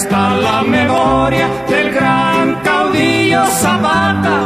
Está la memoria del gran caudillo Zapata,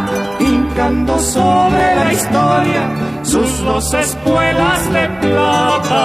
hincando sobre la historia sus dos espuelas de plata.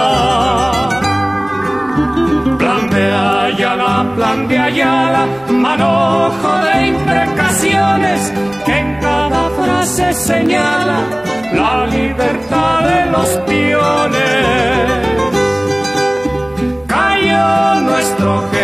Plan de Ayala, plan de Ayala, manojo de imprecaciones que en cada frase señala la libertad de los peones nuestro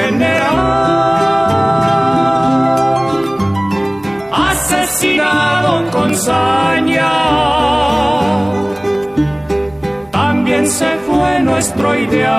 También se fue nuestro ideal,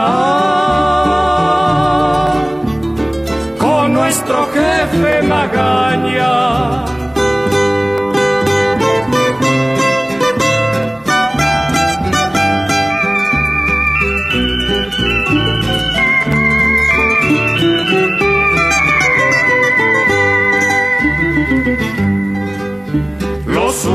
con nuestro jefe Magaña.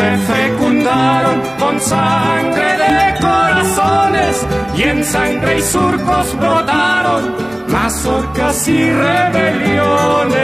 Se fecundaron con sangre de corazones y en sangre y surcos brotaron mazorcas y rebeliones.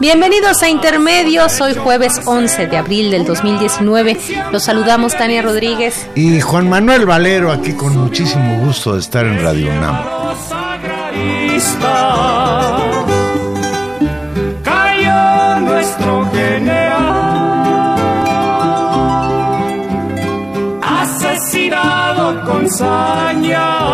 Bienvenidos a Intermedios, hoy jueves 11 de abril del 2019. Los saludamos Tania Rodríguez y Juan Manuel Valero aquí con muchísimo gusto de estar en Radio UNAM.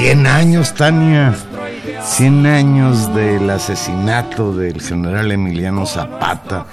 Cien años, Tania. Cien años del asesinato del general Emiliano Zapata,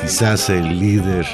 quizás el líder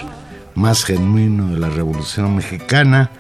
más genuino de la Revolución Mexicana,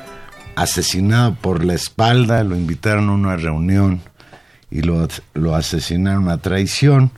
asesinado por la espalda, lo invitaron a una reunión y lo, lo asesinaron a traición.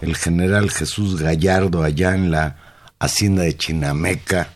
El general Jesús Gallardo allá en la hacienda de Chinameca,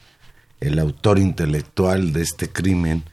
el autor intelectual de este crimen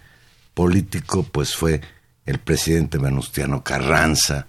político pues fue el presidente Venustiano Carranza,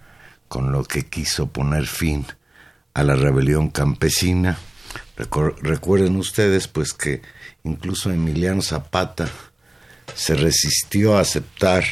con lo que quiso poner fin a la rebelión campesina. recuerden ustedes pues que incluso Emiliano Zapata se resistió a aceptar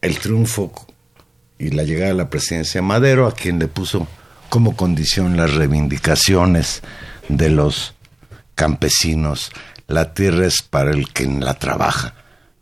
el triunfo y la llegada a la presidencia de Madero, a quien le puso como condición las reivindicaciones de los campesinos, la tierra es para el que la trabaja.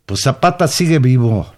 Pues Zapata sigue vivo,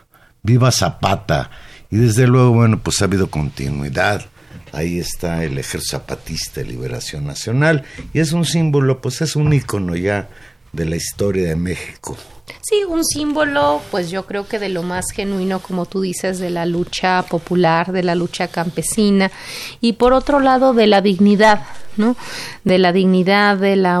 viva Zapata, y desde luego, bueno, pues ha habido continuidad. Ahí está el Ejército Zapatista de Liberación Nacional, y es un símbolo, pues es un ícono ya de la historia de México. Sí, un símbolo, pues yo creo que de lo más genuino, como tú dices, de la lucha popular, de la lucha campesina, y por otro lado de la dignidad, ¿no? De la dignidad, de la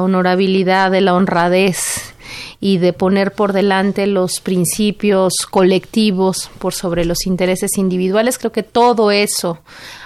honorabilidad, de la honradez y de poner por delante los principios colectivos por sobre los intereses individuales. Creo que todo eso,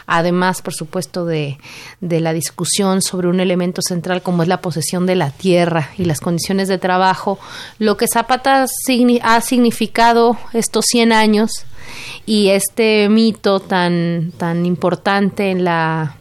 además, por supuesto, de, de la discusión sobre un elemento central como es la posesión de la tierra y las condiciones de trabajo, lo que Zapata ha significado estos 100 años y este mito tan, tan importante en la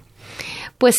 pues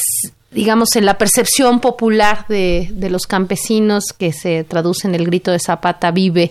digamos, en la percepción popular de, los campesinos que se traduce en el grito de Zapata vive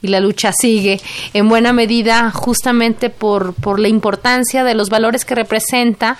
y la lucha sigue, en buena medida justamente por, por la importancia de los valores que representa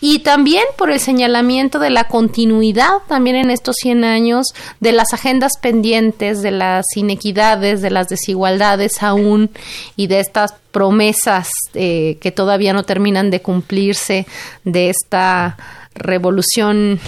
y también por el señalamiento de la continuidad también en estos 100 años de las agendas pendientes, de las inequidades, de las desigualdades aún y de estas promesas eh, que todavía no terminan de cumplirse de esta revolución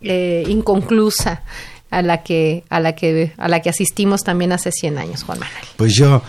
eh, inconclusa a la que a la que a la que asistimos también hace 100 años, Juan Manuel. Pues yo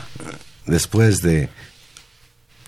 después de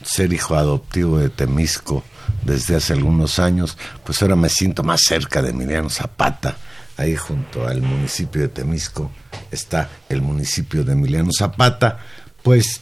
ser hijo adoptivo de Temisco desde hace algunos años, pues ahora me siento más cerca de Emiliano Zapata. Ahí junto al municipio de Temisco está el municipio de Emiliano Zapata. Pues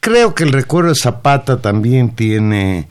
creo que el recuerdo de Zapata también tiene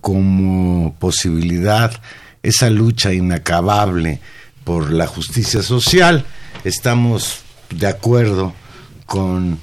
como posibilidad esa lucha inacabable por la justicia social. Estamos de acuerdo con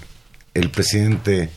el presidente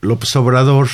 López Obrador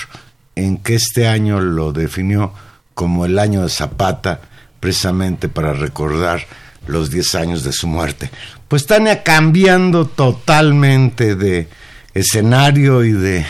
en que este año lo definió como el año de Zapata, precisamente para recordar los 10 años de su muerte. Pues están cambiando totalmente de escenario y de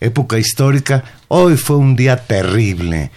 época histórica. Hoy fue un día terrible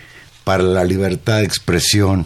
para la libertad de expresión.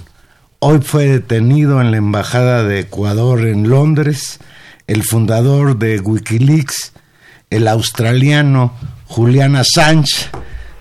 Hoy fue detenido en la Embajada de Ecuador en Londres el fundador de Wikileaks, el australiano Julian Assange,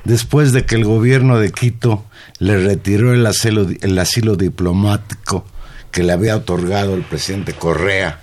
después de que el gobierno de Quito le retiró el asilo, diplomático que le había otorgado el presidente Correa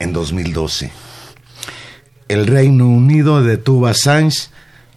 en 2012. El Reino Unido detuvo a Assange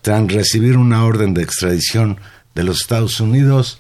tras recibir una orden de extradición de los Estados Unidos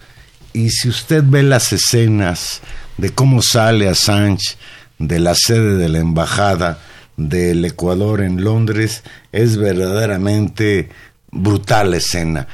y si usted ve las escenas de cómo sale Assange de la sede de la embajada del Ecuador en Londres, es verdaderamente brutal escena.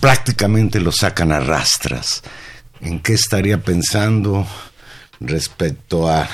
Prácticamente lo sacan a rastras. ¿En qué estaría pensando respecto a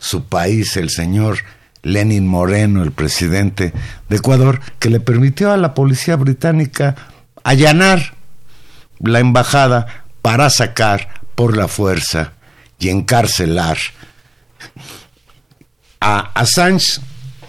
su país el señor Lenin Moreno, el presidente de Ecuador, que le permitió a la policía británica allanar la embajada para sacar por la fuerza y encarcelar a Assange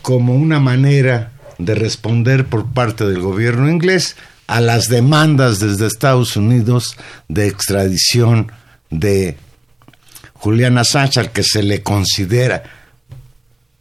como una manera de responder por parte del gobierno inglés a las demandas desde Estados Unidos de extradición de Julian Assange, al que se le considera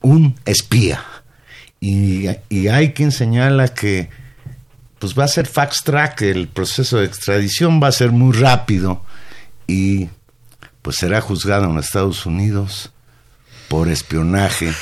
un espía. Y, y hay quien señala que pues va a ser fast track, el proceso de extradición va a ser muy rápido y pues será juzgado en Estados Unidos por espionaje,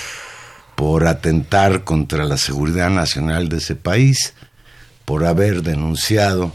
por atentar contra la seguridad nacional de ese país, por haber denunciado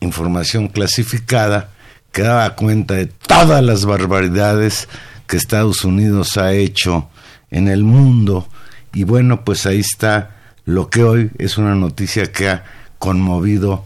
información clasificada que daba cuenta de todas las barbaridades que Estados Unidos ha hecho en el mundo. Y bueno, pues ahí está lo que hoy es una noticia que ha conmovido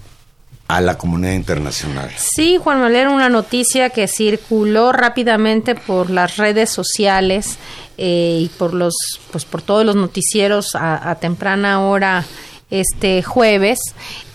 a la comunidad internacional. Sí, Juan Manuel, una noticia que circuló rápidamente por las redes sociales eh, y por los, pues por todos los noticieros a temprana hora este jueves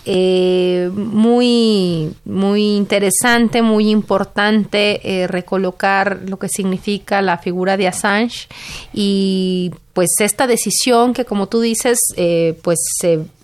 eh, muy, muy interesante, muy importante eh, recolocar lo que significa la figura de Assange. Y pues esta decisión que como tú dices eh, pues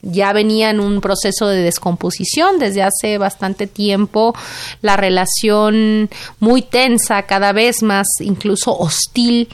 ya venía en un proceso de descomposición desde hace bastante tiempo. La relación muy tensa cada vez más incluso hostil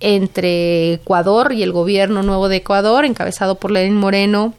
entre Ecuador y el gobierno nuevo de Ecuador encabezado por Lenin Moreno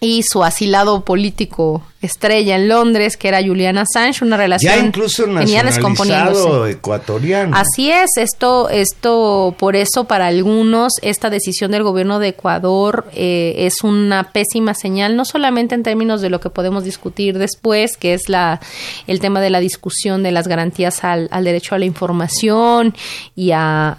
y su asilado político estrella en Londres, que era Julian Assange, una relación ya incluso nacionalizado ecuatoriano. Así es, esto, esto, por eso para algunos esta decisión del gobierno de Ecuador eh, es una pésima señal, no solamente en términos de lo que podemos discutir después, que es la, el tema de la discusión de las garantías al, al derecho a la información y a,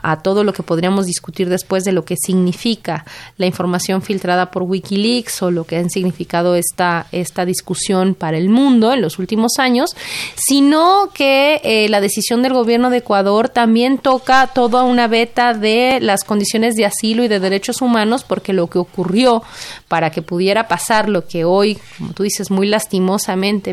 a todo lo que podríamos discutir después de lo que significa la información filtrada por Wikileaks o lo que han significado esta, esta discusión para el mundo en los últimos años, sino que eh, la decisión del gobierno de Ecuador también toca toda una beta de las condiciones de asilo y de derechos humanos, porque lo que ocurrió para que pudiera pasar lo que hoy, como tú dices, muy lastimosamente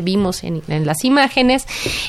vimos en, las imágenes,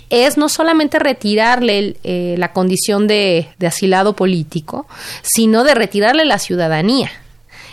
es no solamente retirarle eh, la condición de, de asilado político, sino de retirarle la ciudadanía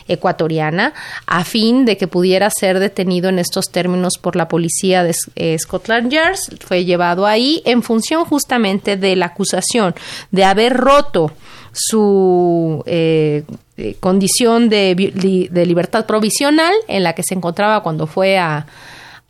ecuatoriana a fin de que pudiera ser detenido en estos términos por la policía de eh, Scotland Yard. Fue llevado ahí en función justamente de la acusación de haber roto su eh, eh, condición de, de libertad provisional en la que se encontraba cuando fue a,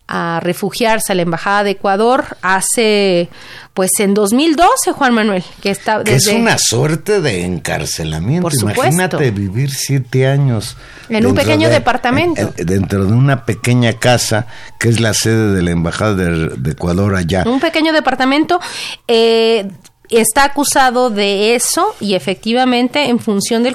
a refugiarse a la embajada de Ecuador hace pues en 2012 Juan Manuel que está es una suerte de encarcelamiento. Imagínate vivir siete años en un pequeño departamento. dentro de una pequeña casa que es la sede de la embajada de, Ecuador allá. Un pequeño departamento eh, está acusado de eso y efectivamente en función del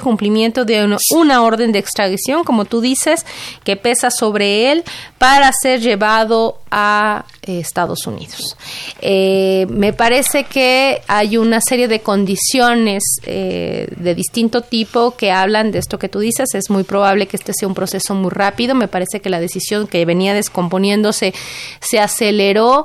cumplimiento de una, orden de extradición, como tú dices, que pesa sobre él para ser llevado a Estados Unidos. Eh, me parece que hay una serie de condiciones eh, de distinto tipo que hablan de esto que tú dices. Es muy probable que este sea un proceso muy rápido. Me parece que la decisión que venía descomponiéndose se aceleró.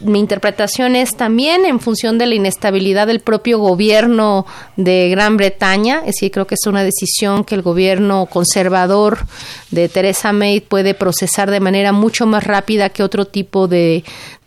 Mi interpretación es también en función de la inestabilidad del propio gobierno de Gran Bretaña. Es decir, creo que es una decisión que el gobierno conservador de Theresa May puede procesar de manera mucho más rápida que otro tipo de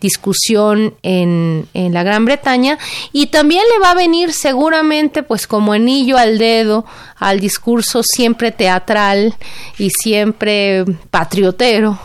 discusión en, en la Gran Bretaña y también le va a venir seguramente pues como anillo al dedo al discurso siempre teatral y siempre patriotero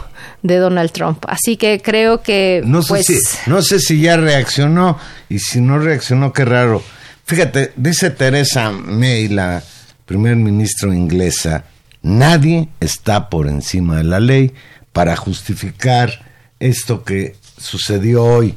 de Donald Trump. Así que creo que no sé pues, si no sé si ya reaccionó y si no reaccionó qué raro. Fíjate, dice Teresa May, la primer ministro inglesa, nadie está por encima de la ley para justificar esto que sucedió hoy.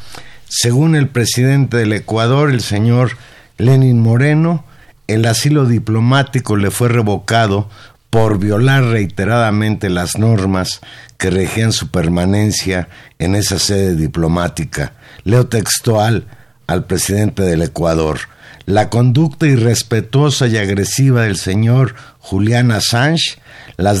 Según el presidente del Ecuador, el señor Lenin Moreno, el asilo diplomático le fue revocado por violar reiteradamente las normas que regían su permanencia en esa sede diplomática. Leo textual al presidente del Ecuador. La conducta irrespetuosa y agresiva del señor Julián Assange las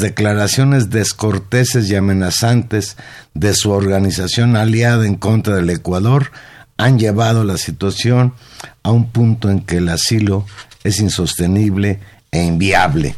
declaraciones descorteses y amenazantes de su organización aliada en contra del Ecuador han llevado la situación a un punto en que el asilo es insostenible e inviable.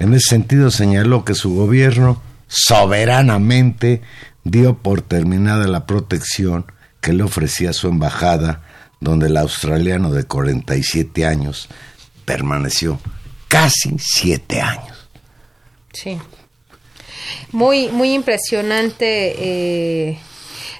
En ese sentido señaló que su gobierno soberanamente dio por terminada la protección que le ofrecía su embajada, donde el australiano de 47 años permaneció casi siete años. Sí. Muy, muy impresionante eh,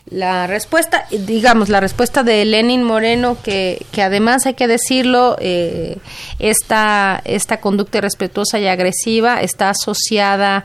la respuesta, digamos, la respuesta de Lenin Moreno, que, que además hay que decirlo, eh, esta, esta conducta irrespetuosa y agresiva está asociada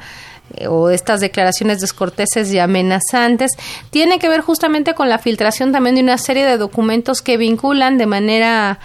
eh, o estas declaraciones descorteses y amenazantes, tiene que ver justamente con la filtración también de una serie de documentos que vinculan de manera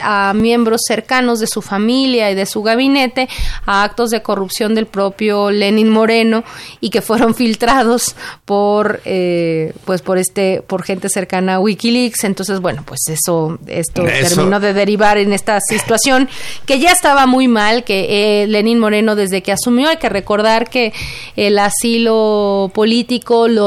a miembros cercanos de su familia y de su gabinete a actos de corrupción del propio Lenin Moreno y que fueron filtrados por eh, pues por este por gente cercana a WikiLeaks. Entonces bueno pues eso esto terminó de derivar en esta situación que ya estaba muy mal que eh, Lenin Moreno desde que asumió hay que recordar que el asilo político lo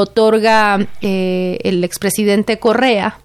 otorga eh, el expresidente Correa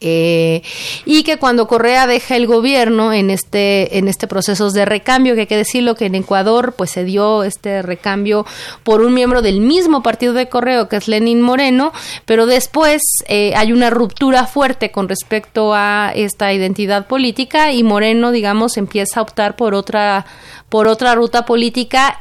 eh, y que cuando Correa deja el gobierno en este en este proceso de recambio que hay que decirlo que en Ecuador pues se dio este recambio por un miembro del mismo partido de Correo que es Lenin Moreno pero después eh, hay una ruptura fuerte con respecto a esta identidad política y Moreno digamos empieza a optar por otra por otra ruta política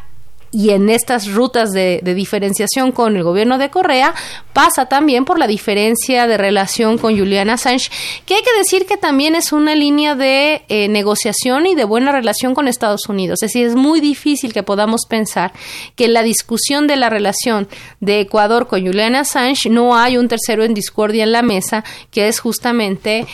y en estas rutas de, diferenciación con el gobierno de Correa pasa también por la diferencia de relación con Julian Assange, que hay que decir que también es una línea de eh, negociación y de buena relación con Estados Unidos. Es decir, es muy difícil que podamos pensar que en la discusión de la relación de Ecuador con Julian Assange no hay un tercero en discordia en la mesa, que es justamente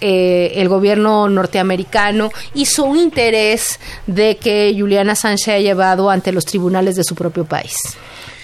eh, el gobierno norteamericano y su interés de que Juliana Assange haya llevado ante los tribunales de su propio país.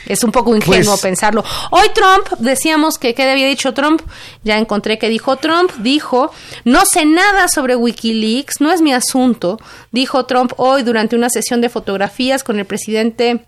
Es un poco ingenuo Pues- pensarlo. Hoy Trump, decíamos que, ¿qué había dicho Trump? Ya encontré que dijo Trump, dijo, no sé nada sobre Wikileaks, no es mi asunto, dijo Trump hoy durante una sesión de fotografías con el presidente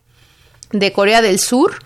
de Corea del Sur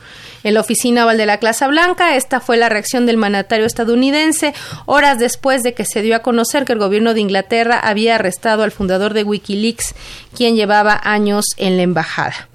en la oficina oval de la Casa Blanca. Esta fue la reacción del mandatario estadounidense horas después de que se dio a conocer que el gobierno de Inglaterra había arrestado al fundador de Wikileaks, quien llevaba años en la embajada.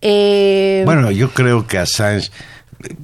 Eh, Bueno, yo creo que Assange eh,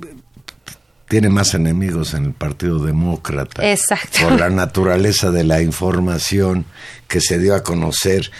tiene más enemigos en el Partido Demócrata. Exacto. Por la naturaleza de la información que se dio a conocer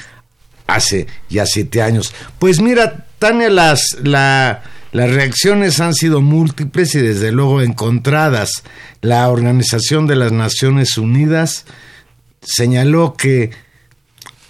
hace ya siete años. Pues mira, Tania, las, la, las reacciones han sido múltiples y desde luego encontradas. La Organización de las Naciones Unidas señaló que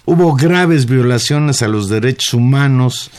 hubo graves violaciones a los derechos humanos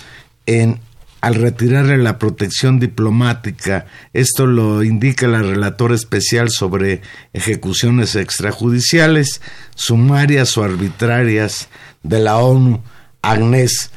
en al retirarle la protección diplomática. Esto lo indica la relatora especial sobre ejecuciones extrajudiciales, sumarias o arbitrarias de la ONU, Agnès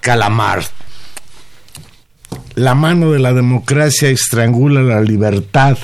Calamard. La mano de la democracia estrangula la libertad,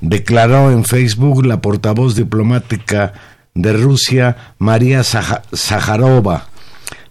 declaró en Facebook la portavoz diplomática de Rusia, María Zaha- Zaharova.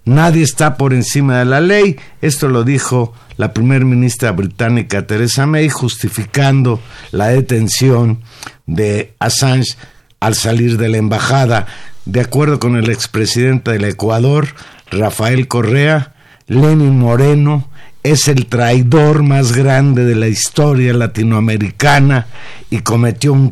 Nadie está por encima de la ley. Esto lo dijo la primer ministra británica Theresa May, justificando la detención de Assange al salir de la embajada. De acuerdo con el expresidente del Ecuador, Rafael Correa, Lenin Moreno es el traidor más grande de la historia latinoamericana y cometió un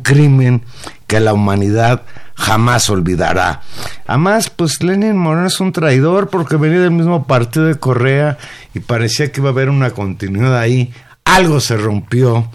crimen que la humanidad jamás olvidará. Además, pues Lenin Moreno es un traidor porque venía del mismo partido de Correa y parecía que iba a haber una continuidad ahí. Algo se rompió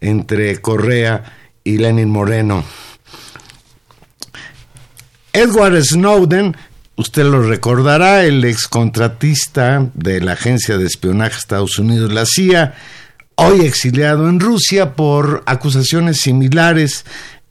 entre Correa y Lenin Moreno. Edward Snowden, usted lo recordará, el excontratista de la agencia de espionaje de Estados Unidos, la CIA, hoy exiliado en Rusia por acusaciones similares,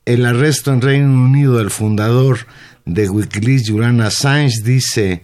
el arresto en Reino Unido del fundador de Wikileaks, Julian Assange, dice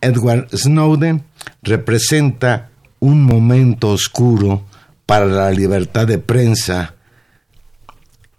Edward Snowden, representa un momento oscuro para la libertad de prensa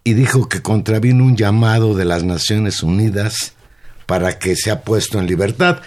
y dijo que contravino un llamado de las Naciones Unidas para que sea puesto en libertad.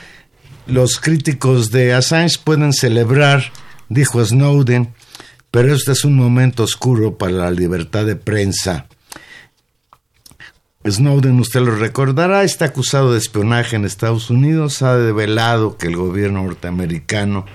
Los críticos de Assange pueden celebrar, dijo Snowden, pero este es un momento oscuro para la libertad de prensa. Snowden, usted lo recordará, está acusado de espionaje en Estados Unidos, ha develado que el gobierno norteamericano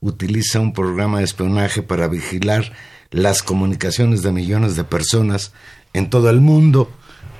utiliza un programa de espionaje para vigilar las comunicaciones de millones de personas en todo el mundo,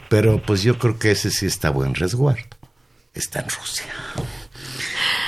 pero pues yo creo que ese sí está buen resguardo. Está en Rusia.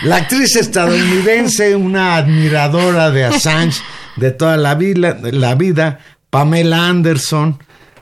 La actriz estadounidense, una admiradora de Assange de toda la vida, la vida, Pamela Anderson,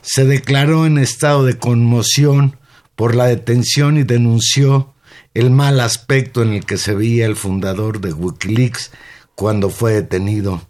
se declaró en estado de conmoción por la detención y denunció el mal aspecto en el que se veía el fundador de Wikileaks cuando fue detenido.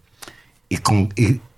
Y,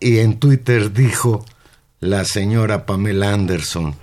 en Twitter dijo la señora Pamela Anderson,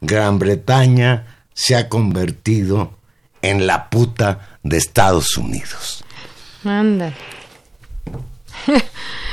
Gran Bretaña se ha convertido en la puta de Estados Unidos. Anda.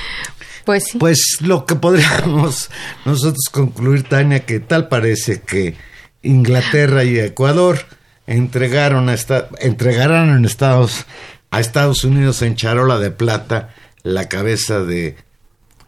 pues. Pues lo que podríamos nosotros concluir, Tania, que tal parece que Inglaterra y Ecuador entregaron a esta, entregarán en Estados, a Estados Unidos en charola de plata la cabeza de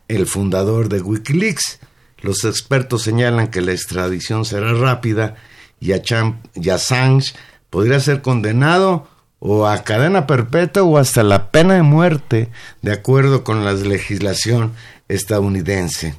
el fundador de Wikileaks. Los expertos señalan que la extradición será rápida y, a Champ, y Assange podría ser condenado o a cadena perpetua o hasta la pena de muerte, de acuerdo con la legislación estadounidense.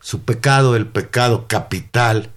Su pecado, el pecado capital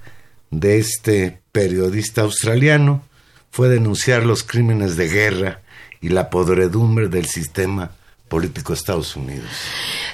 de este periodista australiano, fue denunciar los crímenes de guerra y la podredumbre del sistema político de Estados Unidos.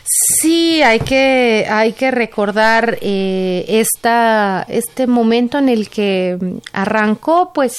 Sí, hay que, hay que recordar eh, esta, este momento en el que mm, arrancó, pues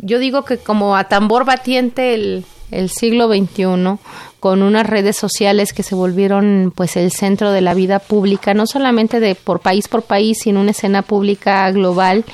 yo digo que como a tambor batiente el, el siglo XXI, con unas redes sociales que se volvieron pues el centro de la vida pública, no solamente de por país por país, sino una escena pública global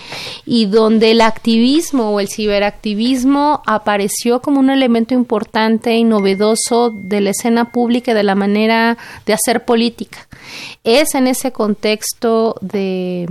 y donde el activismo o el ciberactivismo apareció como un elemento importante y novedoso de la escena pública y de la manera de hacer política. Es en ese contexto de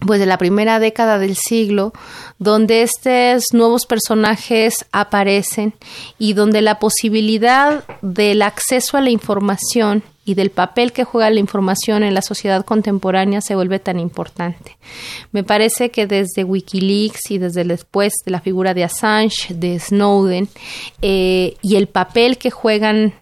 pues de la primera década del siglo, donde estos nuevos personajes aparecen y donde la posibilidad del acceso a la información y del papel que juega la información en la sociedad contemporánea se vuelve tan importante. Me parece que desde Wikileaks y desde después de la figura de Assange, de Snowden, eh, y el papel que juegan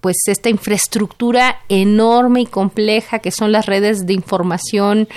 pues esta infraestructura enorme y compleja que son las redes de información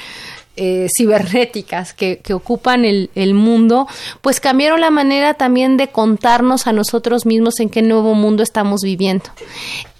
eh, cibernéticas que, ocupan el, mundo, pues cambiaron la manera también de contarnos a nosotros mismos en qué nuevo mundo estamos viviendo.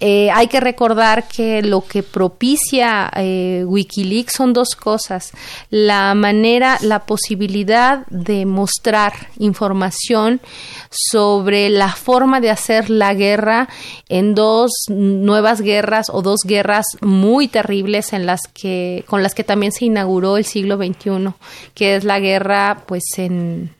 Eh, hay que recordar que lo que propicia eh, Wikileaks son dos cosas. La manera, la posibilidad de mostrar información sobre la forma de hacer la guerra en dos nuevas guerras o dos guerras muy terribles en las que, con las que también se inauguró el siglo XXI, que es la guerra pues en,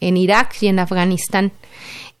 en Irak y en Afganistán.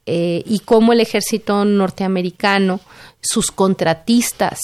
Eh, y cómo el ejército norteamericano sus contratistas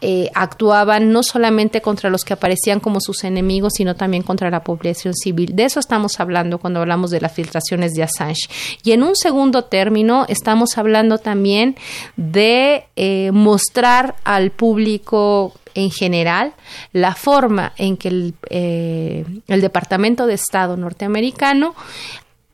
eh, actuaban no solamente contra los que aparecían como sus enemigos, sino también contra la población civil. De eso estamos hablando cuando hablamos de las filtraciones de Assange. Y en un segundo término, estamos hablando también de eh, mostrar al público en general la forma en que el, eh, el Departamento de Estado norteamericano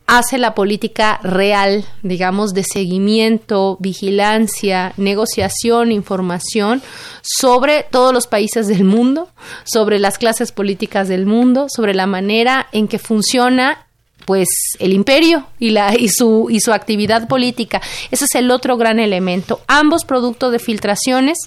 hace la política real, digamos, de seguimiento, vigilancia, negociación, información sobre todos los países del mundo, sobre las clases políticas del mundo, sobre la manera en que funciona pues el imperio y la y su y su actividad política. Ese es el otro gran elemento. Ambos productos de filtraciones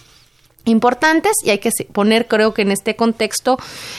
importantes y hay que poner creo que en este contexto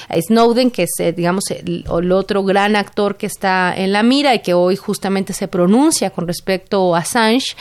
a Snowden que es eh, digamos el, otro gran actor que está en la mira y que hoy justamente se pronuncia con respecto a Assange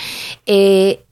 eh,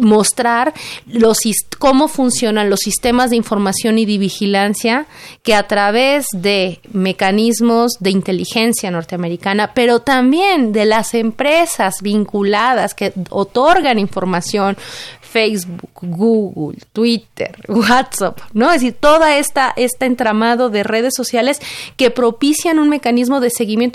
mostrar los cómo funcionan los sistemas de información y de vigilancia que a través de mecanismos de inteligencia norteamericana, pero también de las empresas vinculadas que otorgan información, Facebook, Google, Twitter, WhatsApp, ¿no? Es decir, toda esta este entramado de redes sociales que propician un mecanismo de seguimiento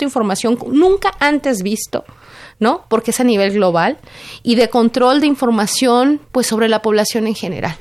de información nunca antes visto ¿no? Porque es a nivel global y de control de información, pues sobre la población en general.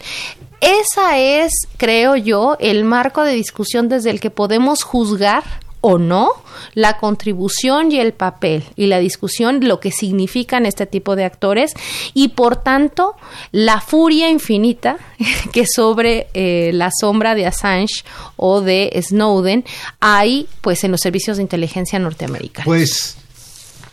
Esa es, creo yo, el marco de discusión desde el que podemos juzgar o no la contribución y el papel y la discusión, lo que significan este tipo de actores y por tanto la furia infinita que sobre eh, la sombra de Assange o de Snowden hay pues en los servicios de inteligencia norteamericanos. Pues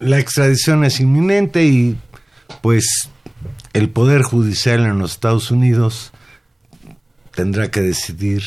la extradición es inminente y pues el Poder Judicial en los Estados Unidos tendrá que decidir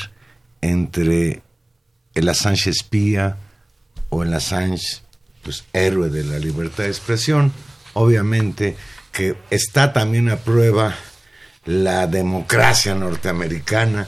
entre el Assange espía o el Assange pues héroe de la libertad de expresión. Obviamente que está también a prueba la democracia norteamericana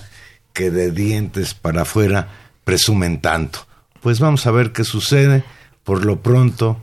que de dientes para afuera presumen tanto. Pues vamos a ver qué sucede. Por lo pronto,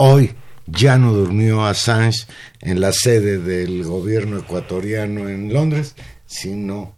Hoy ya no durmió Assange en la sede del gobierno ecuatoriano en Londres, sino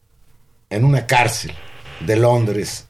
en una cárcel de Londres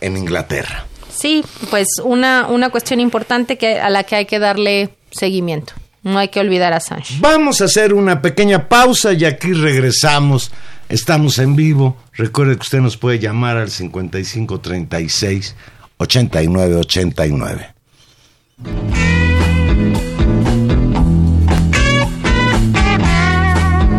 en Inglaterra. Sí, pues una, una cuestión importante que, a la que hay que darle seguimiento. No hay que olvidar a Assange. Vamos a hacer una pequeña pausa y aquí regresamos. Estamos en vivo. Recuerde que usted nos puede llamar al 5536 8989.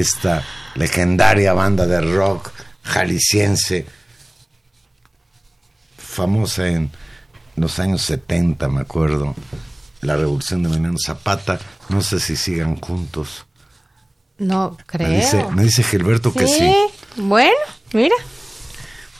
Esta legendaria banda de rock jalisciense, famosa en los años 70, me acuerdo, la revolución de Emiliano Zapata, no sé si sigan juntos. No creo. Me dice, me dice Gilberto que sí. Bueno, mira.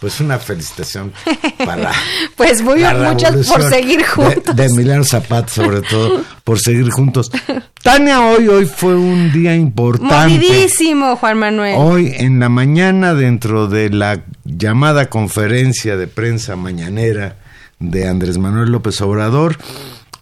Pues una felicitación para. pues muy la muchas por seguir juntos. De, de Emiliano Zapata, sobre todo, por seguir juntos. Tania, hoy, hoy fue un día importante. Movidísimo, Juan Manuel. Hoy en la mañana, dentro de la llamada conferencia de prensa mañanera de Andrés Manuel López Obrador,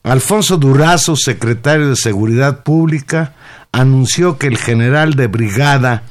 Alfonso Durazo, secretario de Seguridad Pública, anunció que el general de brigada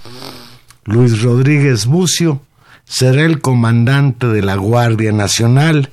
Luis Rodríguez Bucio será el comandante de la Guardia Nacional.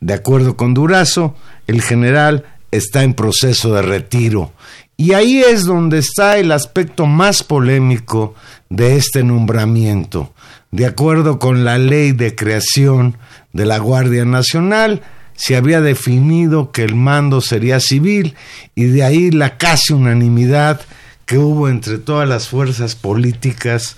De acuerdo con Durazo, el general está en proceso de retiro. Y ahí es donde está el aspecto más polémico de este nombramiento. De acuerdo con la ley de creación de la Guardia Nacional, se había definido que el mando sería civil y de ahí la casi unanimidad que hubo entre todas las fuerzas políticas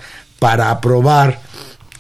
para aprobar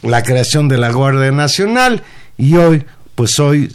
la creación de la Guardia Nacional. Y hoy, pues hoy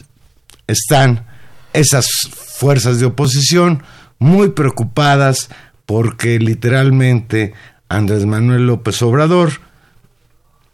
están esas fuerzas de oposición muy preocupadas porque literalmente Andrés Manuel López Obrador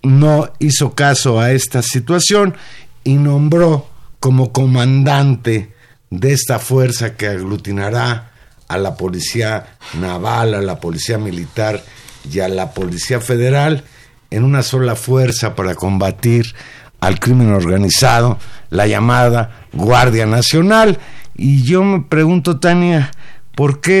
no hizo caso a esta situación y nombró como comandante de esta fuerza que aglutinará a la policía naval, a la policía militar y a la policía federal en una sola fuerza para combatir al crimen organizado, la llamada Guardia Nacional. Y yo me pregunto, Tania, ¿por qué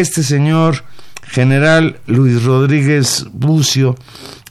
este señor general Luis Rodríguez Bucio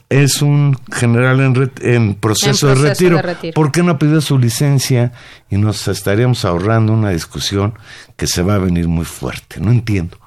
es un general en, re- en proceso, En proceso de, retiro. de retiro. ¿Por qué no pidió su licencia y nos estaríamos ahorrando una discusión que se va a venir muy fuerte? No entiendo.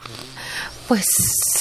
Pues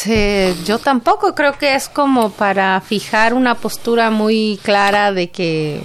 eh, yo tampoco. Creo que es como para fijar una postura muy clara de que,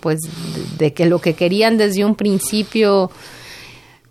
pues, de, de que lo que querían desde un principio,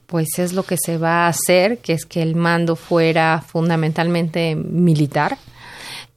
pues es lo que se va a hacer, que es que el mando fuera fundamentalmente militar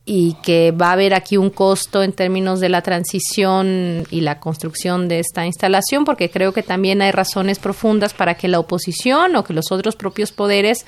y que va a haber aquí un costo en términos de la transición y la construcción de esta instalación, porque creo que también hay razones profundas para que la oposición o que los otros propios poderes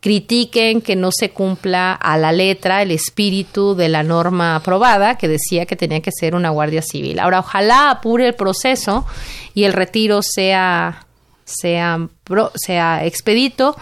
critiquen que no se cumpla a la letra el espíritu de la norma aprobada, que decía que tenía que ser una guardia civil. Ahora, ojalá apure el proceso y el retiro sea sea, sea expedito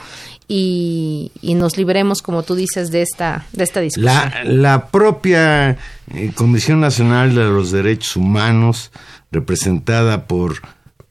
y, y nos libremos, como tú dices, de esta, de esta discusión. La, la propia eh, Comisión Nacional de los Derechos Humanos, representada por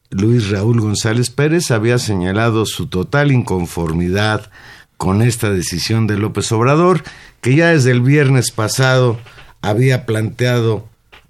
Luis Raúl González Pérez, había señalado su total inconformidad con esta decisión de López Obrador, que ya desde el viernes pasado había planteado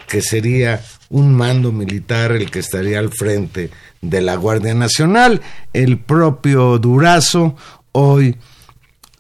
que sería un mando militar el que estaría al frente de la Guardia Nacional. El propio Durazo hoy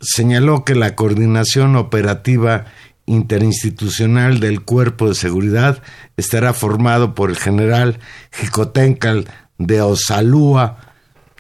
señaló que la coordinación operativa interinstitucional del Cuerpo de Seguridad estará formado por el general Jicotencal de Osalúa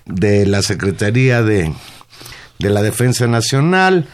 de la Secretaría de, de la Defensa Nacional,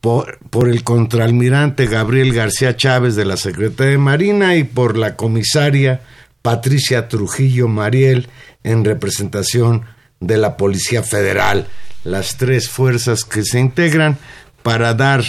por, el contraalmirante Gabriel García Chávez de la Secretaría de Marina y por la comisaria Patricia Trujillo Mariel en representación de la Policía Federal, las tres fuerzas que se integran para dar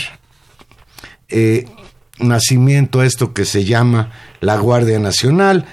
eh, nacimiento a esto que se llama la Guardia Nacional.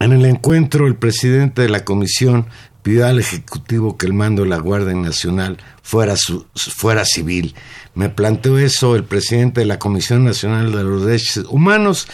En el encuentro, el presidente de la comisión pidió al Ejecutivo que el mando de la Guardia Nacional fuera, su- fuera civil. Me planteó eso el presidente de la Comisión Nacional de los Derechos Humanos,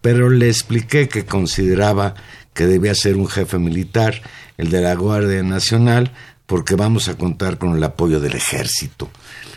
pero le expliqué que consideraba que debía ser un jefe militar, el de la Guardia Nacional, porque vamos a contar con el apoyo del ejército.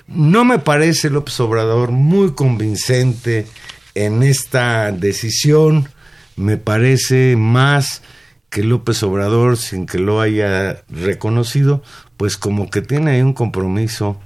No me parece López Obrador muy convincente en esta decisión me parece más que López Obrador, sin que lo haya reconocido, pues como que tiene un compromiso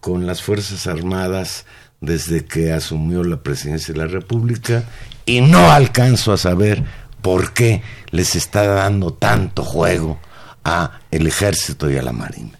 con las Fuerzas Armadas desde que asumió la presidencia de la República y no alcanzo a saber por qué les está dando tanto juego a el ejército y a la marina.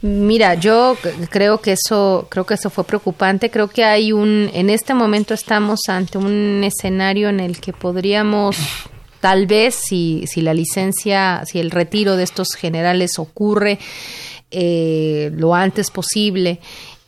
Mira, yo creo que eso, creo que eso fue preocupante. Creo que hay un, en este momento estamos ante un escenario en el que podríamos tal vez si, si la licencia, si el retiro de estos generales ocurre eh, lo antes posible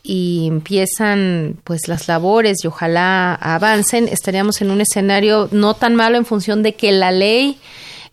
y empiezan pues las labores y ojalá avancen, estaríamos en un escenario no tan malo en función de que la ley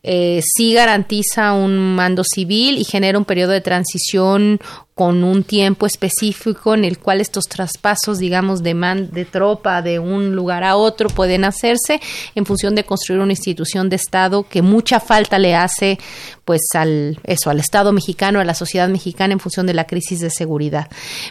eh, sí garantiza un mando civil y genera un periodo de transición con un tiempo específico en el cual estos traspasos, digamos, de, de tropa de un lugar a otro pueden hacerse en función de construir una institución de Estado que mucha falta le hace, pues, al, eso, al Estado mexicano, a la sociedad mexicana en función de la crisis de seguridad.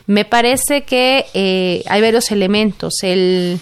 Me parece que eh, hay varios elementos. El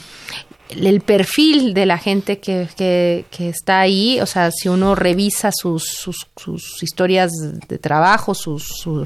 el perfil de la gente que, que, está ahí, o sea, si uno revisa sus, sus, historias de trabajo, su,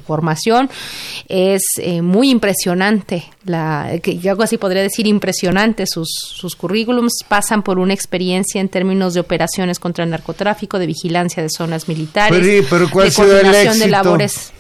formación, es eh, muy impresionante. La, que yo algo así podría decir impresionante. Sus, sus currículums pasan por una experiencia en términos de operaciones contra el narcotráfico, de vigilancia de zonas militares, pero, ¿cuál de coordinación de labores.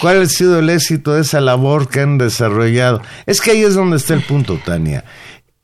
¿Cuál ha sido el éxito de esa labor que han desarrollado? Es que ahí es donde está el punto, Tania.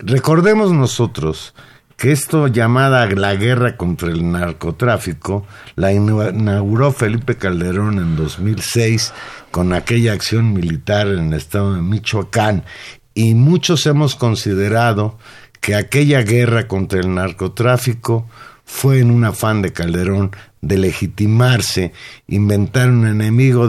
Recordemos nosotros que esto llamada la guerra contra el narcotráfico la inauguró Felipe Calderón en 2006 con aquella acción militar en el estado de Michoacán. Y muchos hemos considerado que aquella guerra contra el narcotráfico fue en un afán de Calderón de legitimarse, inventar un enemigo,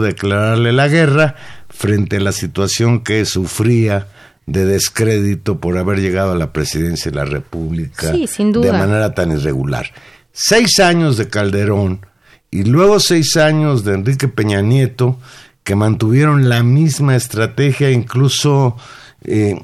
declararle la guerra frente a la situación que sufría de descrédito por haber llegado a la presidencia de la República de manera tan irregular. Seis años de Calderón y luego seis años de Enrique Peña Nieto que mantuvieron la misma estrategia, incluso eh,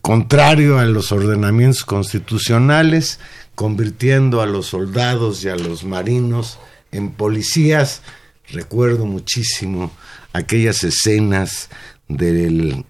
contrario a los ordenamientos constitucionales, convirtiendo a los soldados y a los marinos en policías. Recuerdo muchísimo aquellas escenas del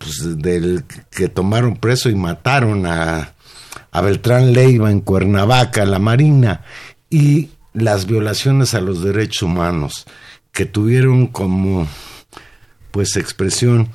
pues, del que tomaron preso y mataron a, a Beltrán Leiva en Cuernavaca, la Marina, y las violaciones a los derechos humanos que tuvieron como pues expresión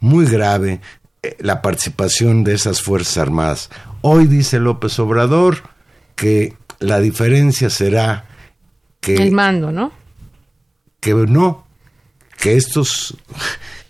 muy grave eh, la participación de esas Fuerzas Armadas. Hoy dice López Obrador que la diferencia será que... El mando, ¿no? Que no, que estos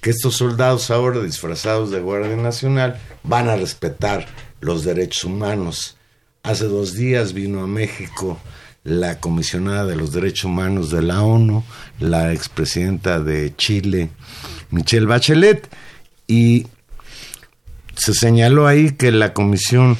que estos soldados ahora disfrazados de Guardia Nacional van a respetar los derechos humanos. Hace dos días vino a México la comisionada de los derechos humanos de la ONU, la expresidenta de Chile, Michelle Bachelet, y se señaló ahí que la Comisión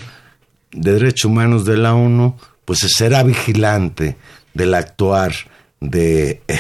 de Derechos Humanos de la ONU pues será vigilante del actuar de eh,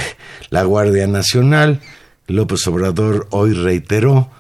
la Guardia Nacional López Obrador hoy reiteró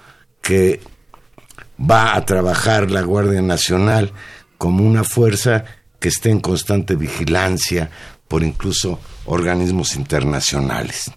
que va a trabajar la Guardia Nacional como una fuerza que esté en constante vigilancia por incluso organismos internacionales.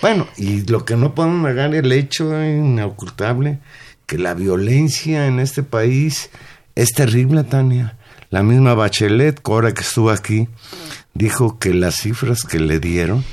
Bueno, y lo que no podemos negar el hecho inocultable que la violencia en este país es terrible, Tania. La misma Bachelet, ahora que estuvo aquí, dijo que las cifras que le dieron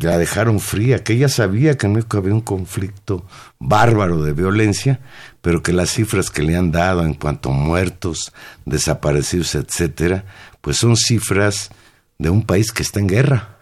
la dejaron fría, que ella sabía que en México había un conflicto bárbaro de violencia, pero que las cifras que le han dado en cuanto a muertos, desaparecidos, etcétera, pues son cifras de un país que está en guerra.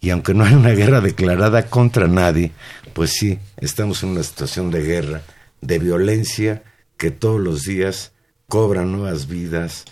Y aunque no hay una guerra declarada contra nadie, pues sí, estamos en una situación de guerra, de violencia que todos los días cobra nuevas vidas,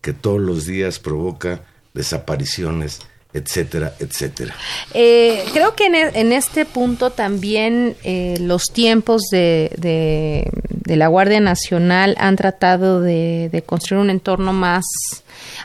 que todos los días provoca desapariciones, etcétera, etcétera. Eh, creo que en, e, este punto también eh, los tiempos de la Guardia Nacional han tratado de, de construir un entorno más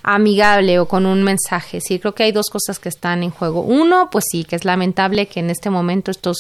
amigable o con un mensaje. Sí, creo que hay dos cosas que están en juego. Uno, pues sí, que es lamentable que en este momento estos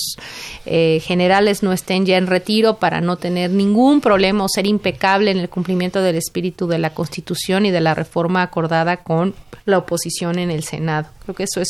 eh, generales no estén ya en retiro para no tener ningún problema o ser impecable en el cumplimiento del espíritu de la Constitución y de la reforma acordada con la oposición en el Senado. Creo que eso es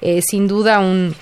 eh, sin duda un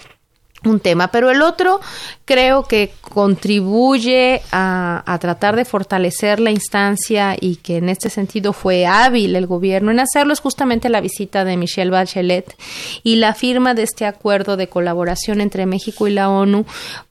un tema, pero el otro creo que contribuye a, tratar de fortalecer la instancia y que en este sentido fue hábil el gobierno en hacerlo es justamente la visita de Michelle Bachelet y la firma de este acuerdo de colaboración entre México y la ONU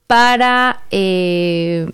para eh,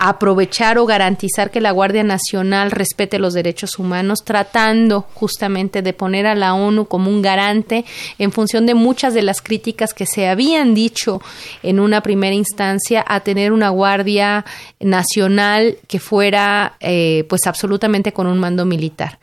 aprovechar o garantizar que la Guardia Nacional respete los derechos humanos, tratando justamente de poner a la ONU como un garante en función de muchas de las críticas que se habían dicho en una primera instancia a tener una Guardia Nacional que fuera eh, pues absolutamente con un mando militar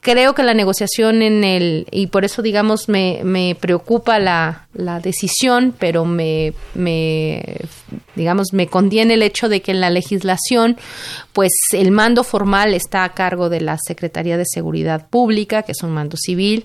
creo que la negociación en el, y por eso digamos me, me preocupa la, la decisión, pero me, me, digamos, me contiene el hecho de que en la legislación, pues el mando formal está a cargo de la Secretaría de Seguridad Pública, que es un mando civil.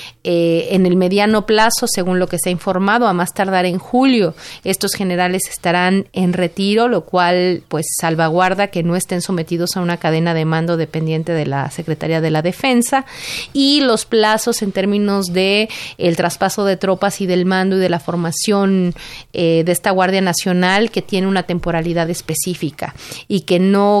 Eh, en el mediano plazo, según lo que se ha informado, a más tardar en julio, estos generales estarán en retiro, lo cual pues salvaguarda que no estén sometidos a una cadena de mando dependiente de la Secretaría de la Defensa. Y los plazos en términos de el traspaso de tropas y del mando y de la formación eh, de esta Guardia Nacional que tiene una temporalidad específica y que no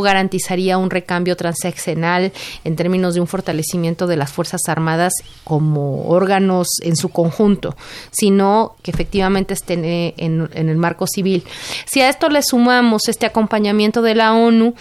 garantizaría un recambio transaccional en términos de un fortalecimiento de las Fuerzas Armadas como órganos en su conjunto, sino que efectivamente estén eh, en, el marco civil. Si a esto le sumamos este acompañamiento de la ONU,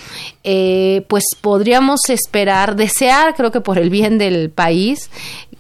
eh, pues podríamos esperar, desear, creo que por el bien del país,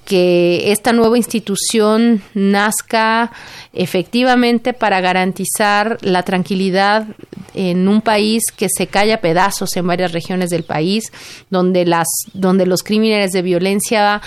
que esta nueva institución nazca efectivamente para garantizar la tranquilidad en un país que se cae a pedazos en varias regiones del país, donde las donde los crímenes de violencia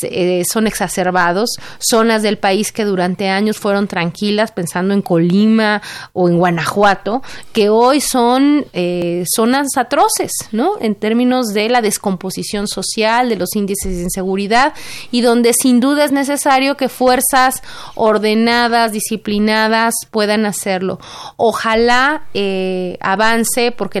eh, son exacerbados, zonas del país que durante años fueron tranquilas, pensando en Colima o en Guanajuato, que hoy son eh, zonas atroces, ¿no? En términos de la descomposición social, de los índices de inseguridad y donde sin duda es necesario que fuerzas ordenadas, disciplinadas puedan hacerlo. Ojalá eh, avance porque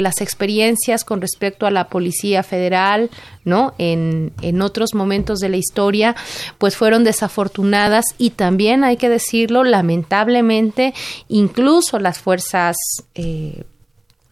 las experiencias con respecto a la Policía Federal, ¿no? En, en otros momentos de la historia, pues fueron desafortunadas y también hay que decirlo, lamentablemente, incluso las fuerzas eh,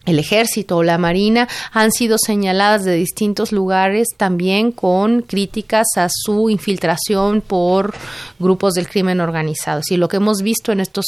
el ejército o la marina han sido señaladas de distintos lugares también con críticas a su infiltración por grupos del crimen organizado. Y lo que hemos visto en estos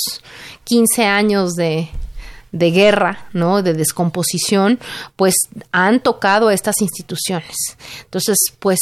15 años de, de guerra, ¿no? de descomposición, pues han tocado a estas instituciones. Entonces, pues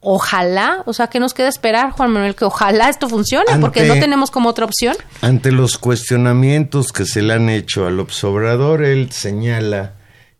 ojalá, o sea, que nos queda esperar, Juan Manuel, que ojalá esto funcione, Ante- porque no tenemos como otra opción. Ante los cuestionamientos que se le han hecho al observador, él señala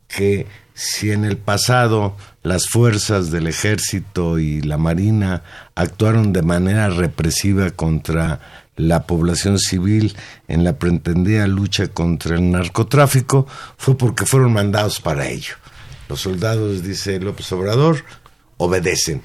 que si en el pasado las fuerzas del ejército y la marina actuaron de manera represiva contra la población civil en la pretendida lucha contra el narcotráfico, fue porque fueron mandados para ello. Los soldados, dice López Obrador, obedecen.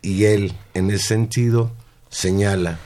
Y él, en ese sentido, señala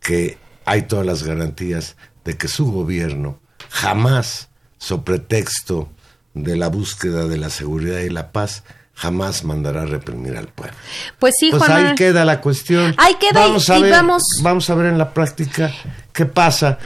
que hay todas las garantías de que su gobierno jamás, sobre pretexto de la búsqueda de la seguridad y la paz, jamás mandará a reprimir al pueblo. Pues sí, Pues Juan ahí queda la cuestión. Ahí queda y- vamos a y ver, vamos- vamos a ver en la práctica qué pasa.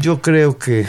Yo creo que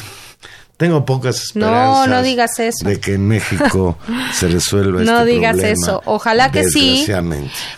tengo pocas No, esperanzas no digas eso. de que en México se resuelva No este digas problema, eso. Ojalá que sí.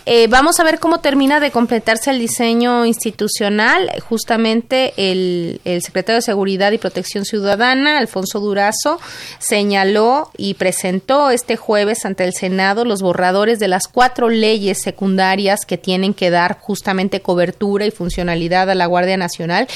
Eh, vamos a ver cómo termina de completarse el diseño institucional. Justamente el, el secretario de Seguridad y Protección Ciudadana, Alfonso Durazo, señaló y presentó este jueves ante el Senado los borradores de las cuatro leyes secundarias que tienen que dar justamente cobertura y funcionalidad a la Guardia Nacional.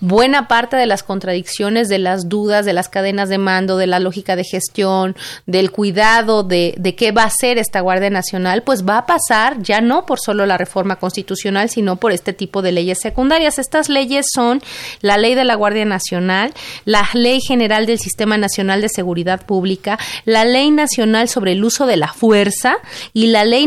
Buena parte de las contradicciones, de las dudas, de de las cadenas de mando, de la lógica de gestión, del cuidado de, de qué va a ser esta Guardia Nacional, pues va a pasar ya no por solo la reforma constitucional, sino por este tipo de leyes secundarias. Estas leyes son la ley de la Guardia Nacional, la ley general del Sistema Nacional de Seguridad Pública, la ley nacional sobre el uso de la fuerza y la ley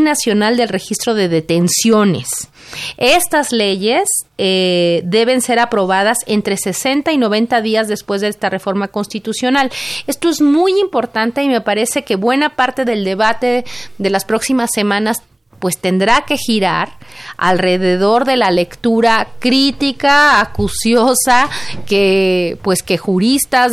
nacional del registro de detenciones. Estas leyes eh, deben ser aprobadas entre 60 y 90 días después de esta reforma constitucional. Esto es muy importante y me parece que buena parte del debate de las próximas semanas pues tendrá que girar alrededor de la lectura crítica, acuciosa que pues que juristas,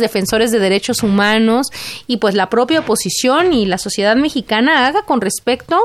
defensores de derechos humanos y pues la propia oposición y la sociedad mexicana haga con respecto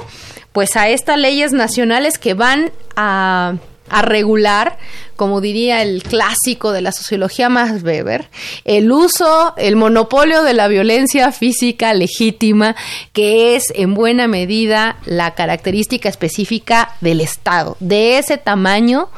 pues a estas leyes nacionales que van a a regular, como diría el clásico de la sociología Max Weber, el uso, el monopolio de la violencia física legítima, que es en buena medida la característica específica del Estado. De ese tamaño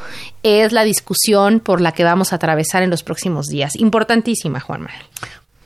es la discusión por la que vamos a atravesar en los próximos días. Importantísima, Juan Manuel.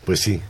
Pues sí.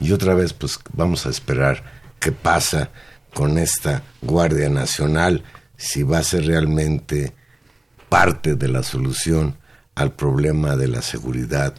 Y otra vez, pues vamos a esperar qué pasa con esta Guardia Nacional, si va a ser realmente parte de la solución al problema de la seguridad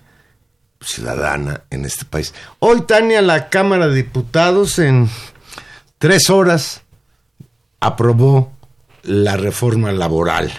ciudadana en este país. Hoy, Tania, la Cámara de Diputados en tres horas aprobó la reforma laboral.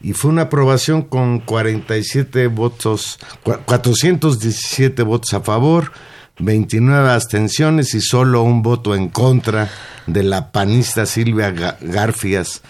Y fue una aprobación con 47 votos, 417 votos a favor, 29 abstenciones y solo un voto en contra de la panista Silvia Garfias.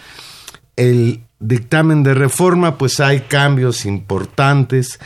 El dictamen de reforma, pues hay cambios importantes.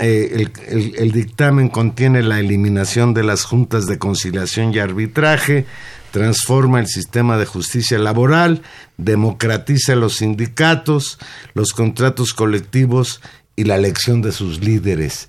Eh, el, dictamen contiene la eliminación de las juntas de conciliación y arbitraje, transforma el sistema de justicia laboral, democratiza los sindicatos, los contratos colectivos y la elección de sus líderes.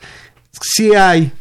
Sí hay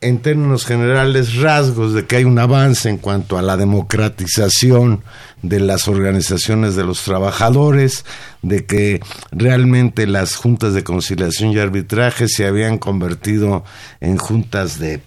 en términos generales rasgos de que hay un avance en cuanto a la democratización de las organizaciones de los trabajadores, de que realmente las juntas de conciliación y arbitraje se habían convertido en juntas de,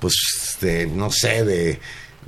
pues, no sé, de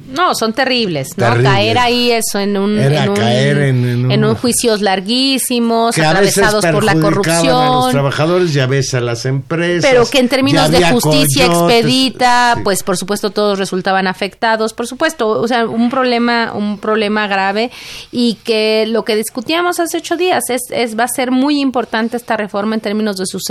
no, son terribles, ¿no? Caer ahí eso en un, en un, en, un, juicios larguísimos, atravesados por la corrupción. A los trabajadores y a veces a las empresas. Pero que en términos de justicia expedita, pues por supuesto todos resultaban afectados, por supuesto, o sea, un problema, un problema grave y que lo que discutíamos hace ocho días es, es va a ser muy importante esta reforma en términos de sus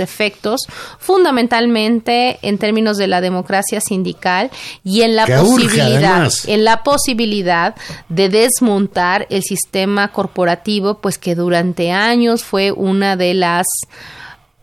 efectos, fundamentalmente en términos de la democracia sindical y en la posibilidad en la posibilidad de desmontar el sistema corporativo, pues que durante años fue una de las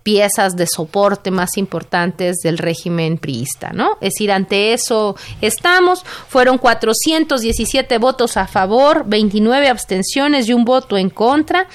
piezas de soporte más importantes del régimen priista, ¿no? Es decir, ante eso estamos, fueron 417 votos a favor, 29 abstenciones y un voto en contra,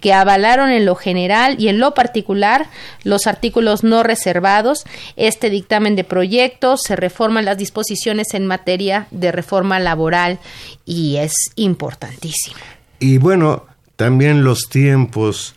que avalaron en lo general y en lo particular los artículos no reservados. Este dictamen de proyecto se reforman las disposiciones en materia de reforma laboral y es importantísimo. Y bueno, también los tiempos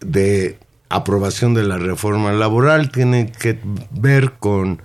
de aprobación de la reforma laboral. Tiene que ver con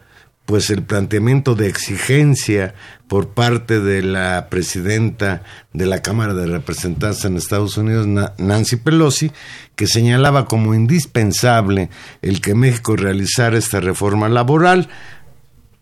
pues el planteamiento de exigencia por parte de la presidenta de la Cámara de Representantes en Estados Unidos, Nancy Pelosi, que señalaba como indispensable el que México realizara esta reforma laboral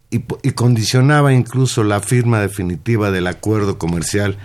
y, y condicionaba incluso la firma definitiva del acuerdo comercial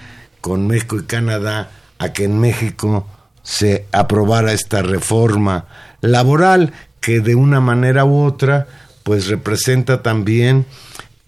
con México y Canadá a que en México se aprobara esta reforma laboral que de una manera u otra pues representa también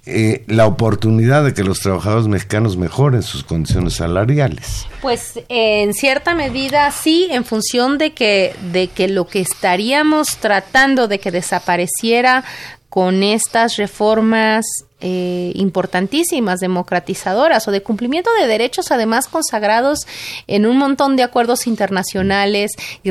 eh, la oportunidad de que los trabajadores mexicanos mejoren sus condiciones salariales. Pues en cierta medida sí, en función de que de que lo que estaríamos tratando de que desapareciera con estas reformas eh, importantísimas, democratizadoras o de cumplimiento de derechos además consagrados en un montón de acuerdos internacionales y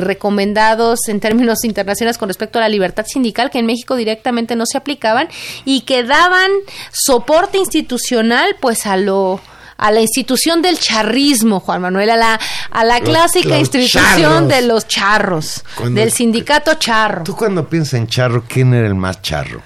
recomendados en términos internacionales con respecto a la libertad sindical que en México directamente no se aplicaban y que daban soporte institucional pues a lo a la institución del charrismo, Juan Manuel, a la, a la Los- clásica los institución charros. de los charros, Cuando- del sindicato charro. Tú cuando piensas en charro, ¿quién era el más charro?